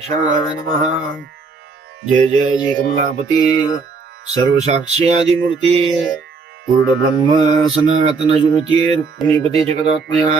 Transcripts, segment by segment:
गणेशाय नमः। जय जय जी कमलापती सर्वसाक्षी पूर्ण ब्रह्म सनातन ज्योती जगदात्मया।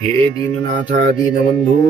हे दीननाथा दीनबंधू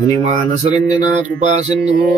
मुनिमान सरंजनाथ कृपा सिंधू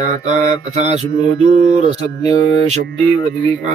आता कथा सुबोधूर सज्ञ शब्दी वद्विका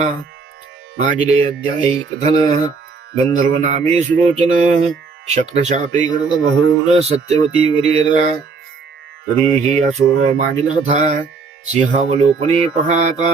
मागिले अध्यायी कथन गंधर्व नामे सुलोचन। शक्रशापे गणत बहुन सत्यवती वरीरा तरीही असो मागील कथा सिंहावलोकने पहाता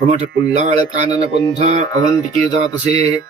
कमठ कुल्लाळ कानन पंथ अवंतिके जातसे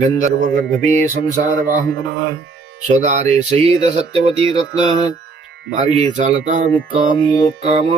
गंधर्व गर्भे संसार वाहन स्वदारे सहित सत्यवती रत्न मार्गे चालता मुक्काम मुक्काम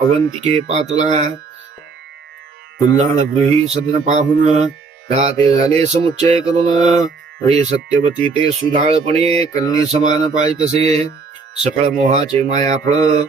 अवंतिके पातला. कुल्लाळ गृही सदन पाहून राहते झाले समुच्चय करून रे सत्यवती ते सुधाळपणे कन्ये समान पाळीतसे सकळ मोहाचे माया फळ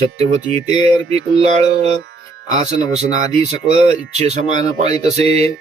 सत्यवती ते अर्पी कुल्लाळ आसन वसनादी सकळ इच्छे समान पाळी तसे.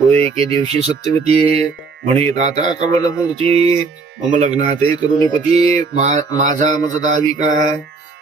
तो एके दिवशी सत्यवती म्हणे दाता कवल मूर्ती मम लग्नात करुणीपती मा- माझा मज दावी का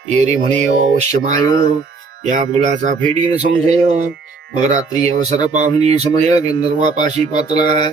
येरी म्हणे अवश्य मायो या मुलाचा फेडीन समजय मग रात्री अवसर पाहुणी समय गंधर्वापाशी पातला.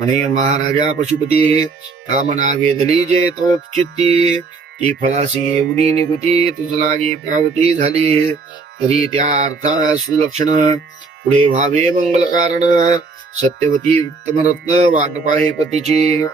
म्हणे महाराजा पशुपती कामना वेदली जे तो चित्ती. ती फळाशी एवढी निगुती तुझ लागे प्रावती झाली. तरी त्या अर्था सुलक्षण. पुढे व्हावे मंगल कारण. सत्यवती उत्तमरत्न वाटप आहे पतीची.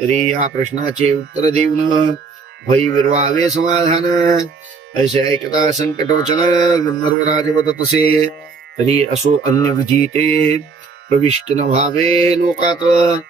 तरी या प्रश्नाचे उत्तर देऊन भय विरवावे समाधान. ऐसे ऐकता संकटवचन गंधर्व राजवत तसे. तरी असो अन्य विधी ते. प्रविष्ट न व्हावे लोकात.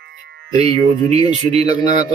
तरी योजुनी सुरी लग्नात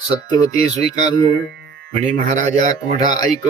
सत्यवती स्वीकारू. म्हणे महाराजा कमठा ऐक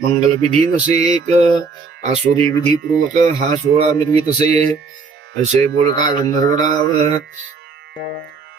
मंगल विधी नसे एक आसुरी विधी पूर्वक हा सोहळा मिरवीत असे. असे बोलता गंधर्वराव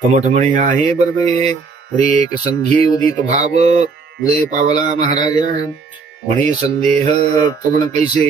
कमठ म्हणे आहे बरबे तरी एक संधी उदित भाव. उदय पावला महाराजा म्हणे संदेह कमण कैसे?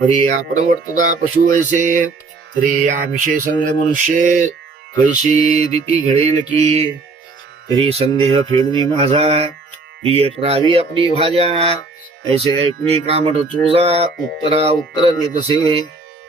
तरी या प्रवर्तता पशु ऐसे तरी या विषय संग मनुष्य कैशी रीती घडेल की? तरी संदेह फेडणे माझा प्रिय करावी आपली भाज्या ऐसे ऐकणे कामठ चोजा उत्तरा उत्तर देत असे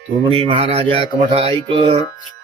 तो म्हणे महाराजा कमठा ऐक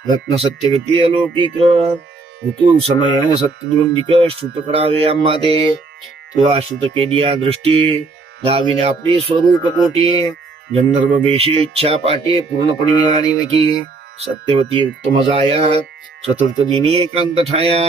रत्न सत्यगती अलौकिक ऋतू समय सत्यदृंगिक श्रुत करावे आम्हा ते तो श्रुत केली या दृष्टी दाविने आपली स्वरूप कोटी। गंधर्व वेशी इच्छा पाटे पूर्णपणे आणि नकी सत्यवती उत्तम जाया चतुर्थ दिनी एकांत ठाया।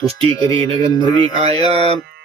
तुष्टी करी न गंधर्वी काया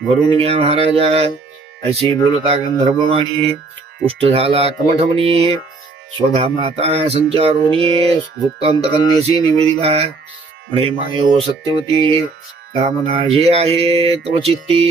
वरुण या महाराजा ऐशी बोलता गंधर्ववाणी पुष्ट झाला कमठमणी स्वधा माता संचारोनी वृत्तांत कन्येशी निवेदिला म्हणे मायो सत्यवती कामना जे आहे तव चित्ती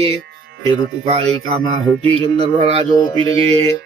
हे ऋतुकाळी कामा होती गंधर्व राजो पिलगे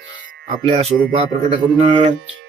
आपल्या स्वरूपा प्रकट करून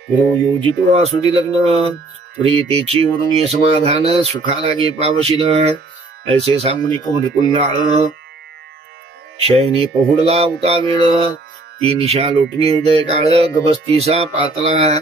गुरु योजितो असुरी लग्न प्रियतेची वरुणी समाधान सुखा लागे पावशील ऐसे सांगून कोण कुल्हाळ? शयनी पहुडला उता वेळ. ती निशा लोटणी उदय काळ गबस्तीसा पातला.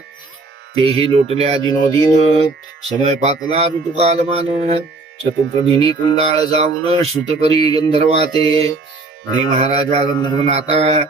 तेही लोटल्या दिनोदिन. समय पातला ऋतुकाल मान. चतुर्थ दिनी कुल्लाळ जाऊन श्रुत करी गंधर्वाते. आणि महाराजा गंधर्वनाथा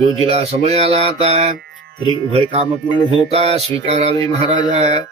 योजीला समय आला आता. तरी उभय काम पूर्ण होता स्वीकारावे महाराजा.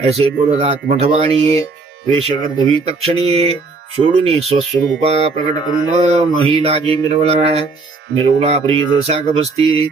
ऐसे बोलत आत्मठवाणी वेशगर्धवी तक्षणी. सोडून स्वस्वरूपा प्रकट करून महिला जे मिरवला मिरवला प्रिय जसा बसती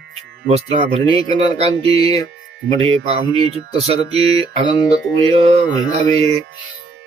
वस्त्राभरणी कनर कांती मध्ये पाहुणे चित्त सरती आनंद तोय म्हणावे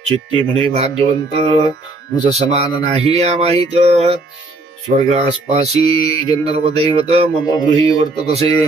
चित्ती म्हणे भाग्यवंत मुझ समान नाही या माहीत. स्वर्गासपासी गंधर्व दैवत मम गृही वर्ततसे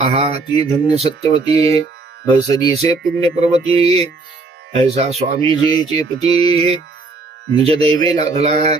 आहा ती धन्य सत्यवती बैसदीसे पुण्य पर्वती. ऐसा स्वामीजीचे पती. निज दैवे लागला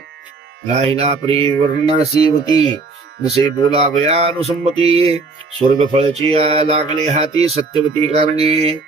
राहिला परिवर्णासीवती जसे बोलावया अनुसंमती। स्वर्ग फळची लागले हाती सत्यवती कारणे।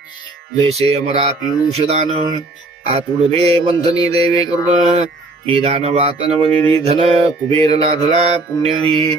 जैसे अमरा पियुष दान। आतुडले मंथनी दैवे करुण। की दान वातन वनिधी धन। कुबेर लाधला पुण्यानी।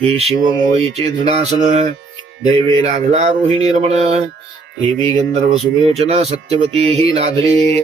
की शिवमोळीचे धुनासन। दैवे लाधला रोहिणी रमण। देवी गंधर्व सुलोचना सत्यवती ही लाधली।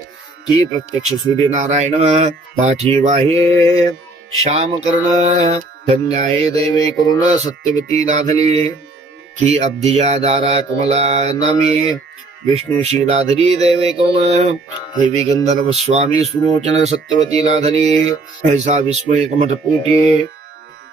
ती प्रत्यक्ष सूर्यनारायण पाठी वाहे. श्याम कर्ण धन्याये दैवे करुण सत्यवती लाधली की अब्धिजा दारा कमला नामे. विष्णू लाधली दैवे करुण. देवी गंधर्व स्वामी सुलोचन सत्यवती लाधली ऐसा विस्मय कमठपोटी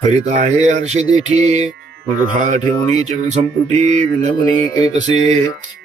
हरिता हे हर्षदेठी. मृधा ठेवणी चंसंपुटी संपुटी विनवणी करीतसे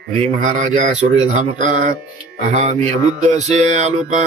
हरी महाराजा सूर्यधामका अहा मी अबुद्ध असे आलोका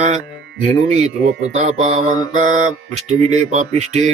धेनुनी तव प्रतापावंका पृष्ठविले पापिष्ठे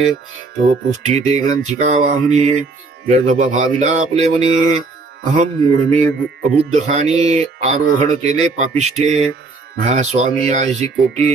तव पृष्ठी ते ग्रंथिका वाहुनी गर्दभ भाविला आपले मनी अहम मूढ मी अबुद्ध खाणी आरोहण केले पापिष्ठे महा स्वामी आयशी कोटी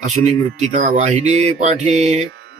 असुनी मृत्तिका वाहिली पाठी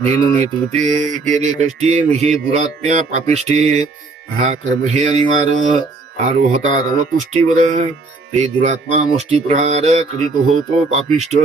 नेनुनी तुते केले कष्टी मिही दुरात्म्या पापिष्ठे। हा कर्म हे अनिवार आरोहता रव तुष्टीवर। ते दुरात्मा मुष्टी प्रहार करीत होतो पापिष्ट।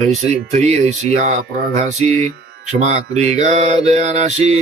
ऐसे तरी ऐसी या अपराधासी क्षमा करी गा दयानाशी।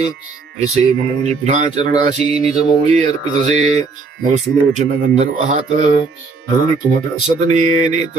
ऐसे म्हणून पुन्हा चरणाशी निज मौळी अर्पित असे मग सुलोचन गंधर्व हात धरून कुमट सदने नेत।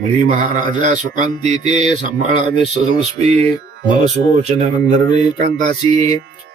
वळी महाराजा सुकांती ते सांभाळावे सर्वस्वी महसोचन सुलोचन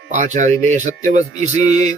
पाचारिले सत्यवतीसी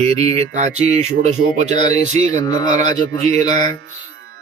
एरी ताची षोडशोपचारेसी गंधर्वराज पूजेला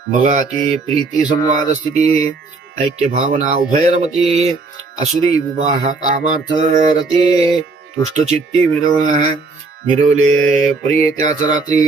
मगा ती प्रीती संवाद स्थिती ऐक्य भावना उभयरमती। असुरी विवाह कामार्थ रती तुष्टचित्ती मिरवण मिरवले प्रिय त्याच रात्री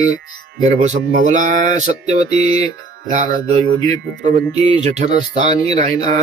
गर्भसंभवला सत्यवती। नारद योगी पुत्रवंती जठर स्थानी राहिला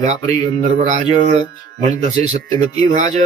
व्यापरी गंधर्वराज म्हणत असे सत्यवती भाज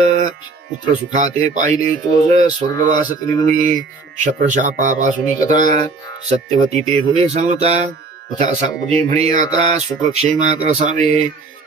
पुत्र सुखाते पाहिले तोज स्वर्गवास कलिमुनी शक्रशापापासुनी कथा सत्यवती ते होय सांगता कथा सांगते म्हणे आता सुखक्षेमात रसावे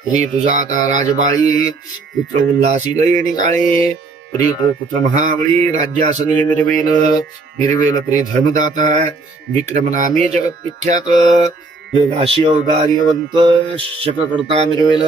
हे तुझा आता राजबाळी पुत्र उल्हासी लय निकाळे प्रिय तो पुत्र महाबळी राज्यासनी मिरवेल मिरवेल प्रिय धर्मदाता विक्रम नामे जगत विख्यात योगाशी औदार्यवंत शक मिरवेल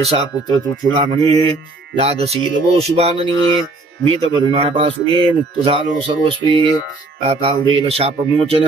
ऐसा पुत्र तू चुळा म्हणे लादशील वो सुबाननी मी तर करुणापासून मुक्त झालो सर्वस्वी आता उरेल शापमोचन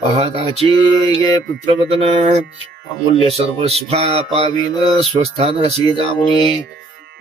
पाहताची गे पुत्रवदन अमूल्य सर्व सुखा पावीन स्वस्थानाशी जामुनी।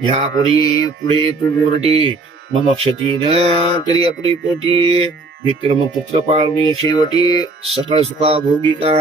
ह्यापुढी पुढे तू गोरटी मम क्षती न करी आपली पोटी. विक्रम पुत्र पाळणी शेवटी सकळ सुखा भोगिका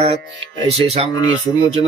ऐसे सांगणे सुलोचन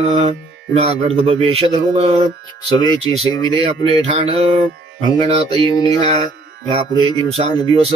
पुन्हा गर्दभ वेश धरून सवेची सेविले आपले ठाण अंगणात येऊन या. यापुढे दिवसान दिवस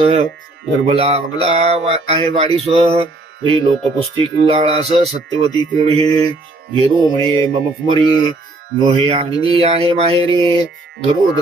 गर्भला वगला आहे वाडीस स्व लोकपुस्ती लाळास सत्यवती कोणी गेरू म्हणे मम कुमरी. मोहे आली आहे माहेरी.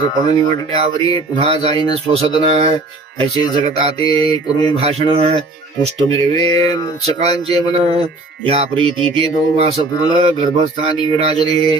पण निवडल्यावरी पुन्हा जाईन स्वसदना. ऐसे जगताते करून भाषण. पुष्ट मिरवे सकाळचे मन. या प्रीती ते दोन मास पूर्ण गर्भस्थानी विराजले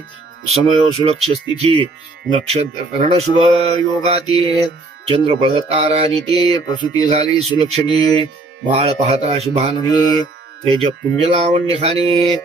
समयो सुलक्ष स्थिती. नक्षत्र करण शुभ योगाती. चंद्र तारा ते प्रसूती झाली सुलक्षणी. बाळ पाहता शुभाननी. तेज पुण्य लावण्य खाणी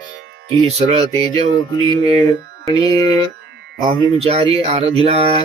ती सरळ तेज उठली. आणि अहंचारी आरधिला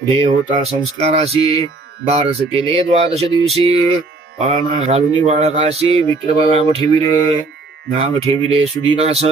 पुढे होता संस्काराशी बारस केले द्वादश दिवशी पाळणा घालून बाळकाशी विक्रम नाम ठेविले. नाम ठेविले सुदिनास.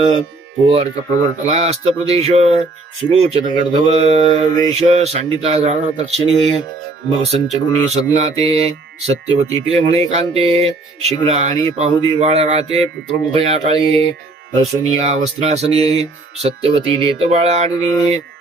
तो प्रवर्तला अस्त प्रदेश. सुरोचन गर्धव वेश सांडिता झाला तक्षणी मग संचरुणी सदनाते सत्यवती ते म्हणे कांते. शीघ्र आणि पाहुदी बाळगाते पुत्रमुख या काळी. असुनिया वस्त्रासनी सत्यवती देत बाळा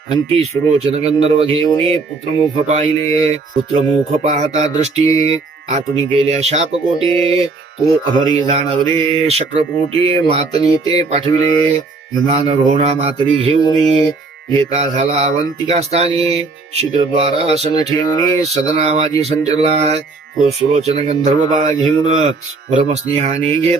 अंकी सुरोचन गंधर्व घेऊन पुत्रमुख पाहिले. पुत्रमुख पाहता दृष्टी आतुनी गेल्या शापकोटे तो हरी जाणवले शक्रपोटी मातली ते पाठविले. विमान रोणा मातरी घेऊन येता झाला अवंतिका स्थानी. शीघ्रद्वारा ठेवणे ठेवून सदनावाजी संचरला तो सुरोचन गंधर्व बाळ घेऊन परमस्नेहाने घेत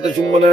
चुंबन.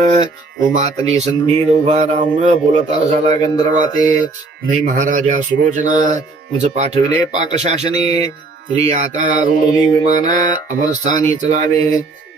ओ मातली संधी उभा राहून बोलता झाला गंधर्वाते नाही महाराजा सुलोचना तुझ पाठविले पाकशासने. श्री आता रुणी विमाना अमरस्थानी चलावे।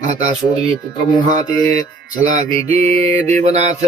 आता सोडली पुत्र मोहाते चला वेगे देवनाथ।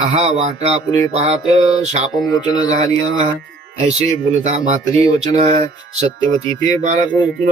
आहा वाटा पुढे पाहत शापमोचन झाली ऐसे बोलता मातरी वचन सत्यवती ते बाळक उठून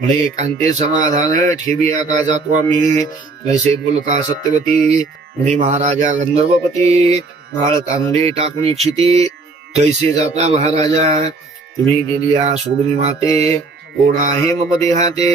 म्हणे कांते समाधान ठेवी आता जातो आम्ही? ऐसे बोलता सत्यवती म्हणे महाराजा गंधर्वपती बाळ कांदे टाकून क्षिती कैसे जाता महाराजा? तुम्ही गेली या सोडून माते कोण आहे मम देहाते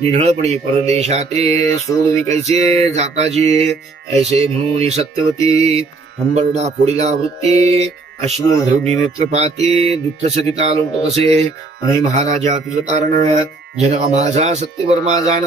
निढळपणी परदेशाते सोडून कैसे जाताजी ऐसे म्हणून सत्यवती हंबरडा फोडीला वृत्ती अश्रू धरुणी नेत्रपाती दुःख सरिता लोट कसे आणि महाराजा तुझं कारण जनक माझा सत्यवर जाण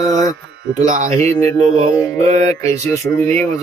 कुठला आहे निर्लोभ भाऊ कैसे सोडून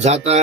जाता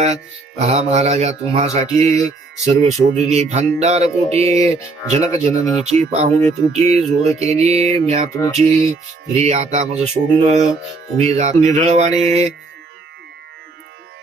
हा महाराजा तुम्हासाठी सर्व सोडली भांडार कोटी जनक जननीची पाहुणे त्रुटी जोड केली म्या तुमची. तरी आता मज सोडून तुम्ही जात निढळवाणे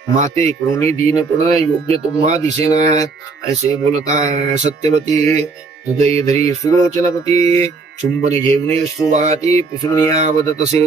माते कृणी दिन पण योग्य तुम्हा दिसेना. ऐसे बोलता सत्यवती. हृदय धरी सुलोचनपती. चुंबन घेऊन सुवाती पुसुनिया वदत असे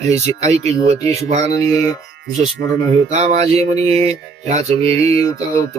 ऐसे ऐक युवती शुभाननी तुझं स्मरण होता माझे मनी त्याच वेळी उत-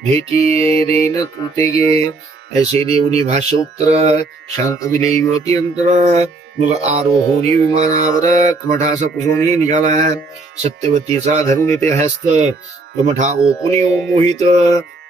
भेटी रेन कृते गे ऐसे देवनी भाष्य उत्तर शांत दिले युवती अंतर मग आरोहोनी विमानावर कमठास पुसुनी निघाला सत्यवतीचा धरून येते हस्त कमठा ओपुनी मोहित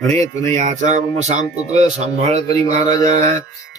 म्हणे तनयाचा मम सांगपुत्र सांभाळ करी महाराजा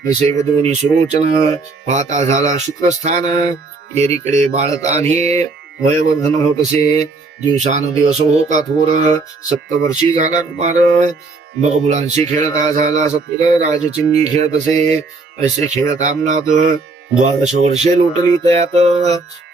ऐसे दोन्ही सुरोचन पाहता झाला शुक्रस्थान एरीकडे बाळताने वयवर्धन होत असे दिवसान दिवस होता थोर. सप्तवर्षी झाला कुमार. मग मुलांशी खेळता झाला. सत्र राजचिन्नी खेळत असे असे खेळत आमनात. द्वादश वर्षे लोटली तयात.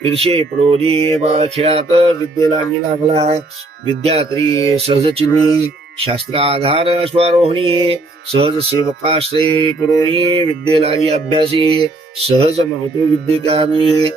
ईर्षे पडोली बाळ खेळात. विद्येला लागला. विद्यात्री सहजचिन्नी शास्त्र आधार स्वारोहणी सहज सेवकाश्रय करोणी विद्येलाही अभ्यासी सहज महत्त्व विद्येकानी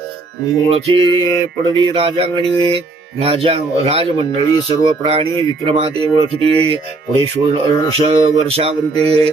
ओळखी पडवी राजांगणी राजा राजमंडळी सर्व प्राणी विक्रमाते ओळखती. पुढे षोडश वर्षावृते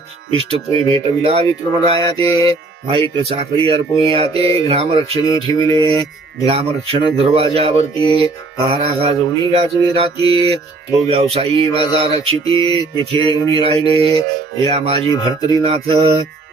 भेटविला विक्रमराया ते ऐक चाकरी अर्पणीया ते ग्रामरक्षणी ठेविले. ग्रामरक्षण दरवाजावरती पहारा गाजवणी गाजवी राहती. तो व्यावसायी बाजार रक्षिती तिथे येऊन राहिले. या माझी भर्तरीनाथ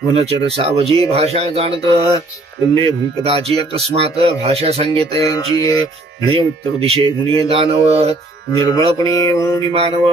वनचर सावजी भाषा जाणत पुण्य भूकदाची अकस्मात भाषा संगीत यांची म्हणे उत्तर दिशे गुणी दानव निर्मळपणे ऊनी मानव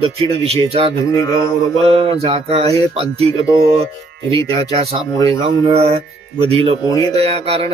दक्षिण दिशेचा धुनी गौरव जाता आहे पांथिक तो तरी त्याच्या सामोरे जाऊन वधील कोणी तया कारण?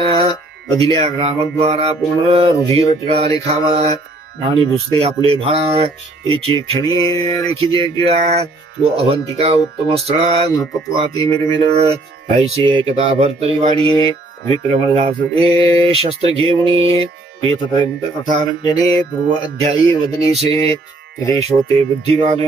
बधिल्या ग्रामद्वारा पूर्ण रुधिर टिळा रेखावा आणि दुसरे आपले भाळा याची क्षणी रेखिजे तो अवंतिका उत्तम स्थळा नृपत्वाते मिरविल ऐशी एकता भरतरी वाणी विक्रमदास शस्त्र घेऊन कथारंजने पूर्व अध्यायी वदनीसे तरे ते बुद्धिमान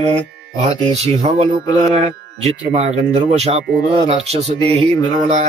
पाहते सिंहवलोकन जित्रमा गंधर्व शापून राक्षस देही मिरवला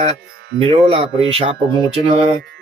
मिरवला परी शाप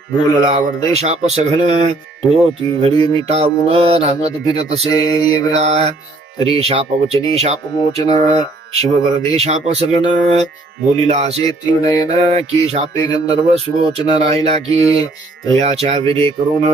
बोललावर बोलला वर्दे शाप सघन तो ती घडी मिटावून रांगत फिरत असे वेळा तरी शाप वचने शाप मोचन शिववरदे शाप सगन बोलिला असे त्रिनयन की शापे गंधर्व सुरोचन राहिला की तयाच्या विरे करून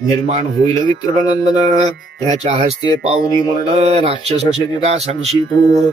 निर्माण होईल विक्रमनंदन त्याच्या हस्ते पाऊनी मरण राक्षस शरीरा सांगशी तू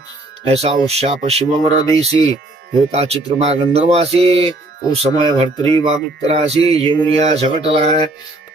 ऐसा उशाप शिववर देसी होता चित्रमा गंधर्वासी तो समय भर्तरी वामुत्तरासी येऊन झगटला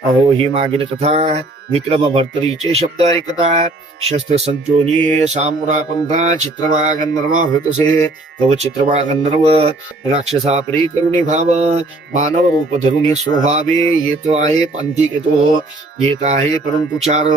अहो ही मागील कथा विक्रम भर्तरीचे शब्द ऐकता शस्त्र संचोनी सामुरा पंथा चित्रमा गंधर्व होतसे तव चित्रमा गंधर्व राक्षसा परी करुणी भाव मानव रूप धरुणी स्वभावे येतो आहे पंथी तो येत आहे परंतु चार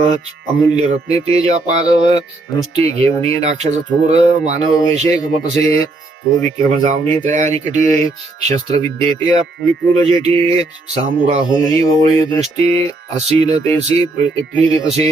अमूल्य रत्ने तेज अपार नुसती घेऊन राक्षस थोर मानव वैशे गमत असे तो विक्रम जावणी तयारी कटी शस्त्रविद्ये विपुल जेठी सामुरा होणी ओळी दृष्टी असील तेसी प्रेरित असे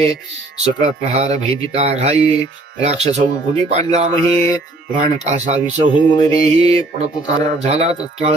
सकळ प्रहार भेदिता घाई राक्षस कुणी पाडला मही प्राण कासा विस होऊन देही पडपुकार झाला तत्काळ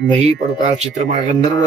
मही पडता चित्रमा गंधर्व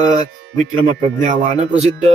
विक्रम प्रज्ञावान प्रसिद्ध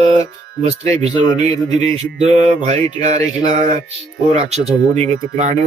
वस्त्रे भिजवणी रुधिरे शुद्ध भाई टिळा रेखिला ओ राक्षस होणी गत प्राण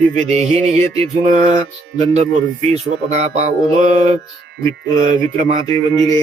दिव्य देही निघे तेथून गंधर्व रूपी स्वपदा पाओ विक्रमाते वंदिले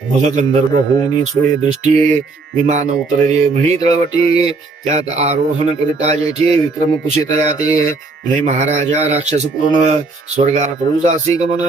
मग गंधर्व होऊनी सोय दृष्टीये विमान उतरले म्हणी तळवटी त्यात आरोहण करिता जेठी विक्रम कुशितया ते म्हणे महाराजा राक्षस पूर्ण स्वर्गात प्रभुजासी गमन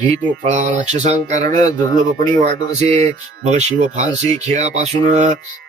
ही तो कळा राक्षसा कारण दुर्लभपणी वाटत असे मग शिव फारसी खेळापासून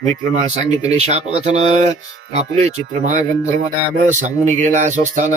विक्रमा सांगितले शापकथन. आपले चित्र गंधर्व नाम सांगून गेला स्वस्थान.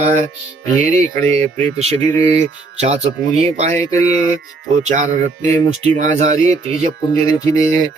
येरीकडे प्रेत शरीरे चाच पुनी पाहे करी तो चार रत्ने मुष्टी माझारी तेज पुण्य देखीने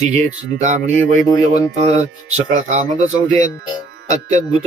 तिघे चिंतामणी वैडूर्यवंत सकळ कामद चौथे अत्यद्भुत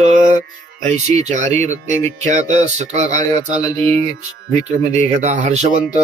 ऐशी चारी रत्ने विख्यात सकळ कार्य चालली. विक्रम देखता हर्षवंत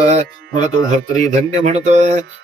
मग तो भर्तरी धन्य म्हणत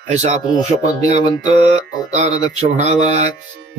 ऐसा पुरुष प्रज्ञावंत अवतार दक्ष म्हणावा.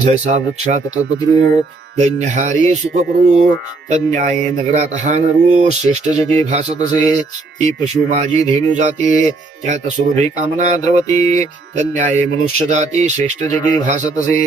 जैसा वृक्षात कल्पतरू दैन्यहारी सुखपरू तन्याये नगरात हानरू श्रेष्ठ जगे भासत असे ती पशु माझी धेनु जाते। त्यात सुरभे कामना द्रवती। तन्याये मनुष्य जाती। श्रेष्ठ जगे भासत असे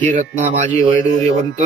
ही रत्ना माझी वैडूर्यवंत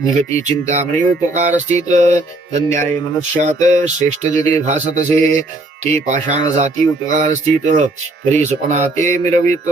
निगती चिंतामणी उपकार स्थित। तन्याये मनुष्यात श्रेष्ठ जगे भासत असे पाषाण जाती उपकार स्थित। तरी सपना ते मिरवित।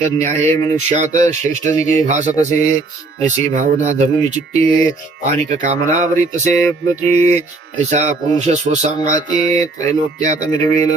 तन्याये मनुष्यात श्रेष्ठ जिगे भासत असे ऐसी भावना धरून चित्ती आणि कामना वरी तसे प्लुती। ऐसा पुरुष स्वसंगाती त्रैलोक्यात मिरवेल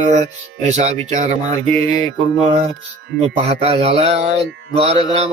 ऐसा विचार मार्गे कुर्म। पाहता झाला द्वारग्राम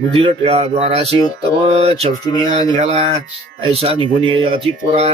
बुधिर द्वाराशी उत्तम चौचुनिया निघाला। ऐसा निघून ये अति पुरा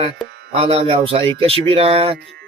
आला व्यावसायिक शिबिरा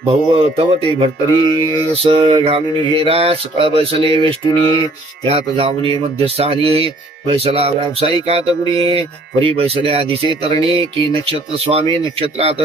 भाऊ तव ते भरतरी स घालून घेरा सकाळ बैसले वेष्टुनी त्यात जाऊनी मध्यस्थानी बैसला व्यावसायिकात गुणी परी बैसले आधीचे तरणी की नक्षत्र स्वामी नक्षत्रात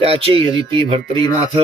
त्याची रीती भरतरीनाथ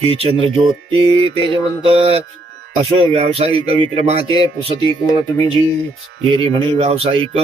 की चंद्र ज्योती तेजवंत असो व्यावसायिक विक्रमाचे पुसती कोण तुम्ही जी? येरी म्हणे व्यावसायिक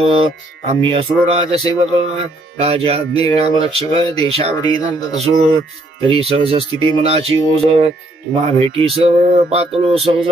आम्ही असो राजसेवक राजा राम रक्षक देशावरी नंदत असो तरी सहज स्थिती मनाची ओझ तुम्हा भेटीस पातलो सहज.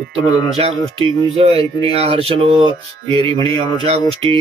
उत्तम धनुषा गोष्टी गुज ऐकणे हर्षलो. येरी म्हणे अनुषा गोष्टी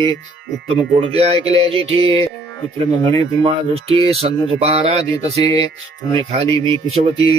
उत्तम कोणते ऐकल्या जेठी? विक्रम म्हणे तुम्हा दृष्टी सन्मुख पहारा देत असे तुम्ही खाली मी कुशवती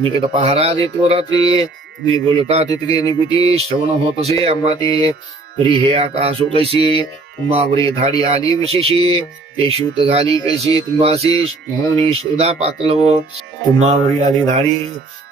निकट पहारा देतो रात्री. तुम्ही बोलता तिथे निगुती श्रवण होत असे आम्हा ते तरी हे आता असो तुम्हावरी धाडी आली विशेषी ते शूत झाली कैसी तुम्हासी होनी शोधा पातलो तुम्हावरी आली धाडी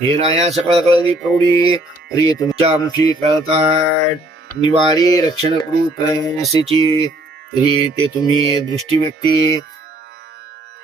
हे राया सकाळ कळली प्रौढी तरी तुमच्या मुखी कळतात निवारी रक्षण करू प्रयसेची तरी ते तुम्ही दृष्टी व्यक्ती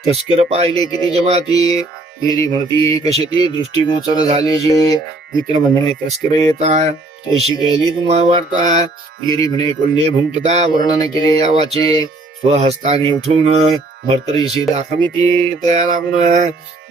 तस्कर पाहिले किती जमाती तेरी भरती कशी ती दृष्टीगोचर झाली जी. विक्रम म्हणे तस्कर येता तशी गेली तुम्हा वार्ता. येरी म्हणे कोल्हे भुंकता वर्णन केले यावाचे. स्वहस्ताने उठून भरतरीशी दाखवी ती तया लागून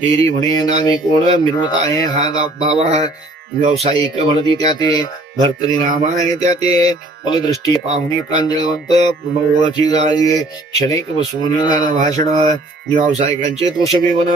येरी म्हणे नावे कोण मिरवत आहे हा भावा. बाबा व्यावसायिक म्हणती त्या ते भरतरी नाम आहे त्या ते. मग दृष्टी पाहुणी प्रांजळवंत पूर्ण ओळखी झाली क्षणिक बसून भाषण. व्यावसायिकांचे दोष विवन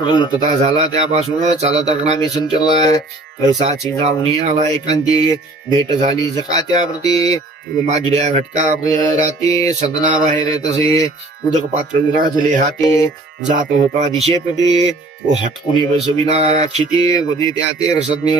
मुक्तता झाला त्यापासून. चालत अग्नामी संचरला. पैसाची जाऊनी आला एकांती. भेट झाली जकात्या प्रती मागल्या घटका राती. सदना बाहेर तसे. उदक पात्र विराजले हाती. जात होता दिशे प्रती. हटकुनी बसविना क्षिती. वदी त्या ते रसज्ञ.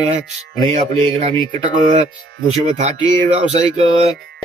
आणि आपले ग्रामी कटक. थाटी व्यावसायिक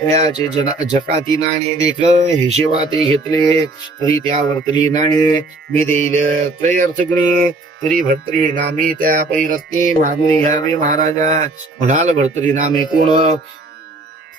याचे जकाती नाणे देख हिशेवा ते घेतले तरी त्या वर्तली नाणे मी देईल त्रय अर्थगुणी तरी भर्तरी नामे त्या पैरत्नी मागणी घ्यावे महाराजा. म्हणाल भर्तरी नामे कोण?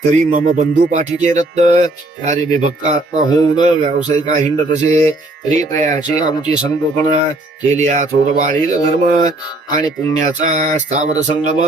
तरी मम बंधू पाठीचे रत्न अरे विभक्तात्मा होऊन व्यावसायिका हिंड तसे तरी तयाचे आमची संगोपन केली धर्म आणि पुण्याचा स्थावर संगम.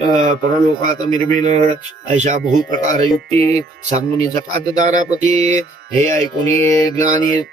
अं, परलोकात मिरमिल बहु बहुप्रकार युक्ती सांगून जकात दारापती. हे ऐकून ज्ञानी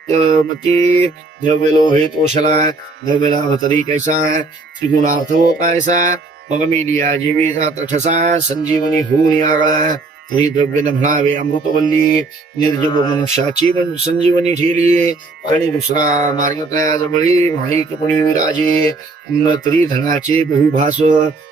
मती द्रव्यलो हे तोषला द्रव्यला तरी कैसा त्रिगुणार्थ हो कैसा मग मिलिया जीवीचा ठसा संजीवनी होऊन आगळा तरी द्रव्यने म्हणावे अमृतवल्ली निर्जब मनुष्याची पण संजीवनी ठेली आणि दुसरा मार्ग तया जवळी कोणी विराजे न तरी धनाचे बहुभास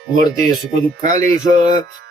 वरते सुख दुःखालेश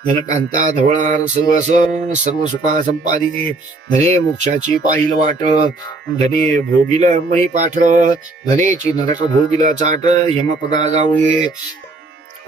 धनकांता धवळा रसवास सर्व सुखा संपादी धने मोक्षाची पाहिल वाट धने भोगिल मही पाठ धनेची नरक भोगिल चाट यमपदा जाऊये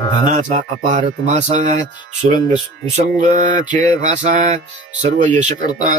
धनाचा अपार मासा सुरंग कुसंग खेळ भासा सर्व यश करता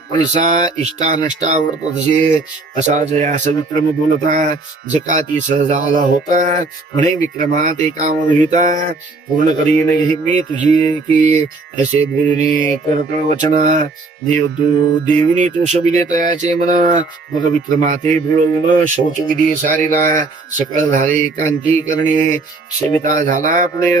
पैसा इष्टा नष्टा वर्तसे असा जयास विक्रम बोलता जकाती सहजाला होता म्हणे विक्रमा ते काम विहिता पूर्ण करीन हे मी तुझी की असे बोलणे करत वचना. देव दु- देवनी तू शबिले तयाचे म्हणा मग विक्रमा ते शौच शौचविधी सारीला सकळ झाले कांती करणे क्षमिता पुणे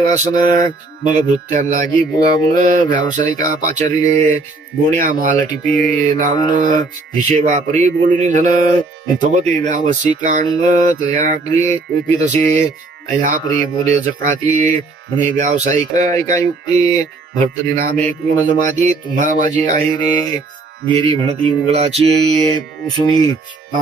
वासन. मग भृत्यां लागी बोलावून व्यावसायिका पाचारिले गोण्या माल टिपी लावण हिशेबापरी बोलून धन तव ते व्यावसायिक आणून तयाकडे उपी तसे या परी बोले जकाती. म्हणे व्यावसायिक ऐका युक्ती. भक्तरी नामे कोण जमाती. तुम्हा माझी आहे रे. गेरी म्हणती उगलाची. सुनी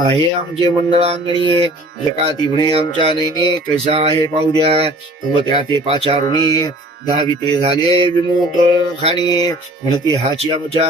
हे आमचे मंडळ अंगणी जकाती म्हणे आमच्या नैने कैसा आहे पाहू द्या मग त्या ते पाचारुणी. दहावी ते झाले विमुख खाणी. म्हणती हाची आमच्या.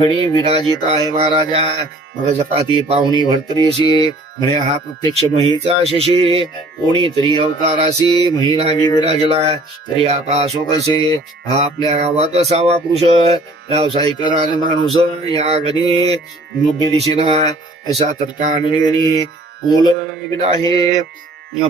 गणी विराजित आहे महाराजा. मग जकाती पाहुणी भरतरीशी. म्हणे हा प्रत्यक्ष महीचा शशी. कोणी तरी अवतारासी महिलागी विराजला. तरी आता असो. कसे हा आपल्या गावात असावा पुरुष. व्यावसायिक रान माणूस या गणी. योग्य दिशेना अशा तर्काने बोलविला आहे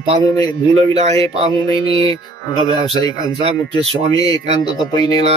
पाहुणे बोलविला आहे पाहुणे व्यावसायिकांचा मुख्य स्वामी एकांत तपैनेला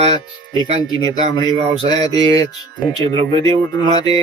एकांकी नेता म्हणे व्यवसायात तुमचे द्रव्य देऊ तुम्हा ते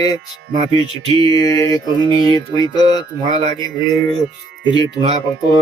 माफी चिठ्ठी करून ये त्वरित तुम्हाला तरी पुन्हा परतो।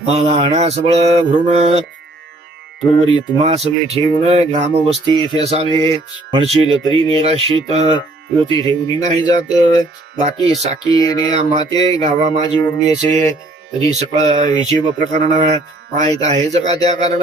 मला आणा सबळ भरून तोवरी तुम्हा सगळे ठेवून ग्रामवस्ती येथे असावे म्हणशील तरी निराशित पोती ठेवली नाही जात बाकी साकी येणे आम्हा ते गावा माझी उडणी असे तरी सकळ हिशेब प्रकरण माहीत आहे जगा त्या कारण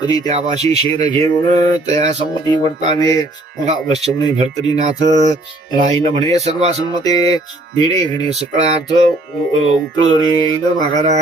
तरी त्यापाशी शेर घेऊन त्या संमती वर्तावे मग अवश्य म्हणे भरतरीनाथ राहील म्हणे सर्वासंमते. देणे घेणे सकळार्थ उकळणे न माघारा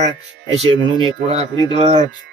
असे म्हणून एक करीत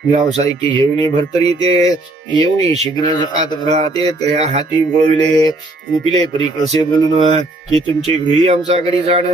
व्यावसायिक घेऊन भरतरी ते येऊन शीघ्र जकात ग्रहाते त्या हाती गोळविले उपिले परी कसे बोलून की तुमचे गृही आमच्याकडे जाण.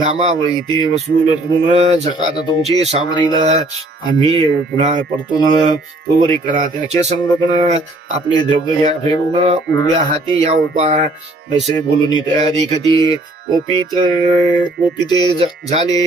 रामावळी ते वसूल करून जकात तुमची सावरील. आम्ही पुन्हा परतून तोवरी करा. त्याचे संगोपन आपले द्रव्य घ्या फेडून उडव्या हाती या उपा पैसे बोलून तयारी कधी ओपित ओपिते झाले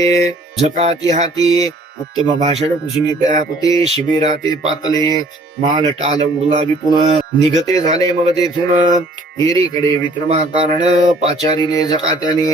जकाती हाती उत्तम भाषण कुशिनी शिबिरा शिबिराते पातले माल टाल उडला विपुण निघते झाले मग तेथून एरीकडे विक्रमा कारण पाचारीने जकात्याने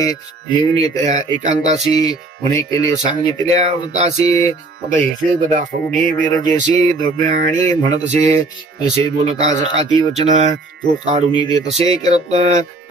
येऊन त्या एकांतासी म्हणे केले सांगितल्या वृतासी मग हिशेब दाखवून विरजेसी द्रव्य आणि म्हणत असे असे बोलता जकाती वचन तो काढून देत असे करत.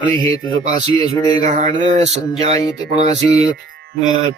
आणि हे तुझ पासी असुडे गहाण संजायितपणासी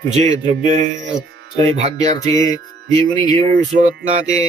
तुझे द्रव्य तरी भाग्यार्थी देवनी घेऊन स्वरत्ना ते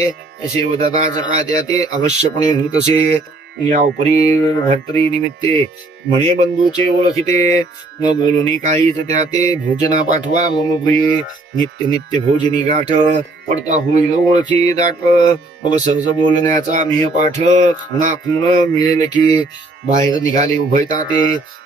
असे वदताच का त्या ते अवश्यपणे होत असे. या उपरी भक्तरी निमित्ते म्हणे बंधूचे ओळखिते. न बोलून काहीच त्या ते भोजना पाठवा ममप्रिय नित्य नित्य भोजनी गाठ. पडता होईल ओळखी दाट मग सहज बोलण्याचा मेह पाठ. खुणा मिळेल की. बाहेर निघाले उभयता ते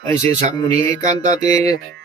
ऐसे सांगून एकांता ते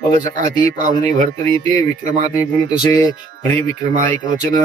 मग जकाती पाहुणे भरतरी ते विक्रमा ते म्हणे विक्रमा एक वचन.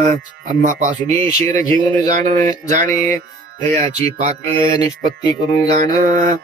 आम्हापासून शेर घेऊन जाण जाणे. याची पाक निष्पत्ती करून जाणं.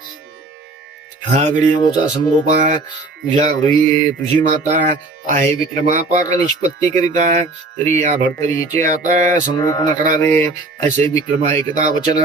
हा गडियोचा संगोपा तुझ्या गृही तुझी माता आहे विक्रमा. पाक निष्पत्ती करीता. तरी या भरतरीचे आता संगोपन करावे असे विक्रमा एकदा वचन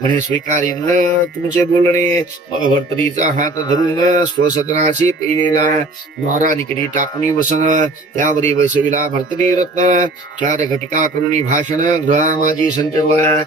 म्हणे स्वीकारी न तुमचे बोलणे. भरतरीचा हात धरून स्वसदनाशी पहिलेला द्वारा निकडी टाकणी वसन त्यावरी बसविला भरतरी रत्न. चार घटिका करून भाषण गृहा माझी संचवा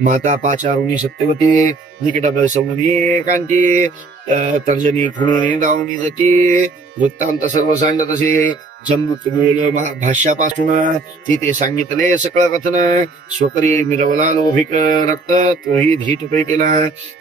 माता पाचारुणी सत्यवती निकट बसवणी कांती अं, तर्जनी खुणी दावणी जाती वृत्तांत सर्व सांगत असे जम्बूक भाष्यापासून तिथे सांगितले सकळ कथन स्वकरी मिरवला लोभिक रक्त तोही धीट पै केला.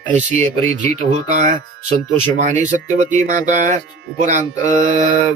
ऐशी परी धीट होता संतोष माने सत्यवती माता उपरांत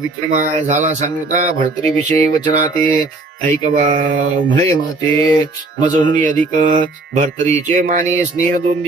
विक्रमा झाला सांगता भरतरी विषयी वचनाते ऐक म्हणे माते मजहुनी अधिक भरतरीचे माने स्नेह दोन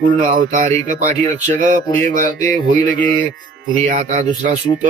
पूर्ण अवतारिक पाठी रक्षक पुढे पुढे होईल गे तरी आता दुसरा सूत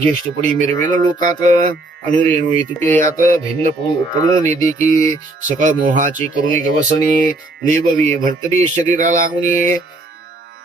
ज्येष्ठपणी मिरवेल लोकात अनुरेणू इतके यात भिन्न पूर्ण पडून निधी की सकळ मोहाची करुणी गवसणी लेबवी भरतरी शरीरा लागुनी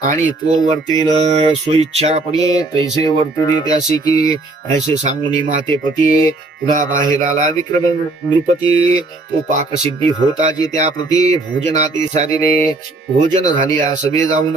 आणि तो वर्तेल स्वइच्छापणे तैसे वर्तुनी त्याशी की ऐसे माते पती पुन्हा बाहेर आला विक्रम नृपती. तो पाकसिद्धी होता जी त्या प्रती भोजनाती सारीने भोजन झाली या सभे जाऊन.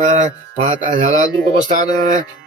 पाहता झाला दुर्गमस्थान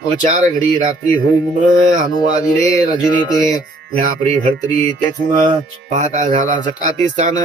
व चार घडी रात्री होऊन अनुवादिले रजनी ते या भर्तरी भरतरी तेथून पाहता झाला जकाती स्थान.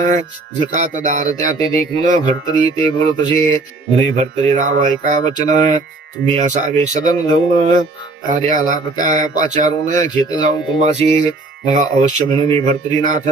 जकातदार त्या ते देखून भरतरी ते बोलतसे म्हणे भरतरी राव ऐका वचन. तुम्ही असावे सदन घेऊन कार्याला काय पाचारून घेत जाऊ तुम्हाशी. अवश्य म्हणून भरतरीनाथ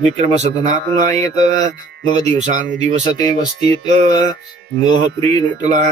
विक्रम सदना पुन्हा येत नव दिवसानुदिवस ते वस्तीत. मोहप्री लोटला.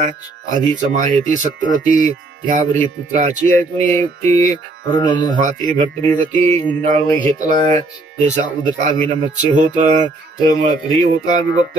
आधीच मायती सत्यवती यावरी पुत्राची ऐकून युक्ती. परम मोहाते भरतरी जती गुंडाळून घेतला. जसा उदका विन मत्स्य होत तळमळ करी होता विभक्त.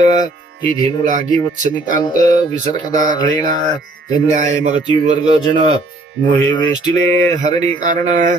ही धेनू लागी वत्सनितांत विसर कदा घडेना. कन्याय मगती वर्ग जन मोहे वेष्टिले हरणी कारण.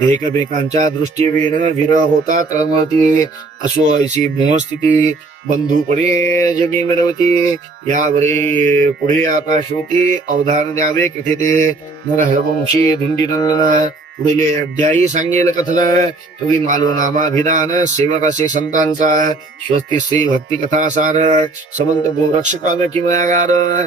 एकमेकांच्या दृष्टीवेन विरह होता तळमळती असो ऐशी मोहस्थिती बंधूपणे जगी मिळवती यावरे पुढे आकाश होती. अवधान द्यावे कथे ते धुंडी धुंडीनंदन पुढील अध्यायी सांगेल कथन. तुम्ही मालो नामाभिधान सेवक असे संतांचा. स्वस्ती श्री भक्ती कथा सार. समंत गोरक्षकान किमयागार.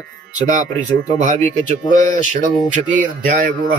सदा परिसृत भाविक चतुर. षडवंशती अध्याय गुण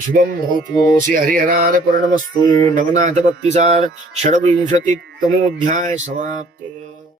शुभम भवतु श्री हरिहरार पूर्णमस्तु नवनाथ भक्तिसार षडविंशति समाप्त।